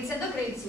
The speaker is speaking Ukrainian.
готуйтеся до криці.